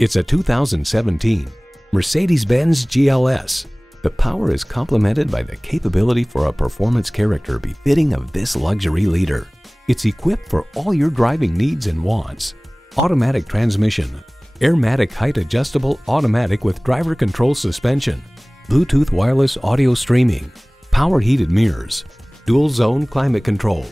It's a 2017 Mercedes-Benz GLS. The power is complemented by the capability for a performance character befitting of this luxury leader. It's equipped for all your driving needs and wants. Automatic transmission, Airmatic height adjustable automatic with driver control suspension, Bluetooth wireless audio streaming, power heated mirrors, dual zone climate control,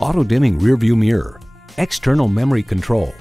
auto dimming rear view mirror, external memory control,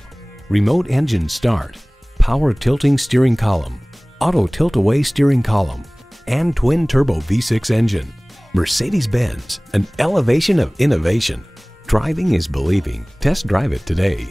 remote engine start, power tilting steering column, auto tilt-away steering column, and twin-turbo V6 engine. Mercedes-Benz, an elevation of innovation. Driving is believing. Test drive it today.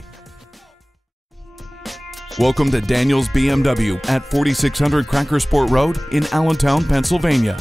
Welcome to Daniels BMW at 4600 Crackersport Road in Allentown, Pennsylvania.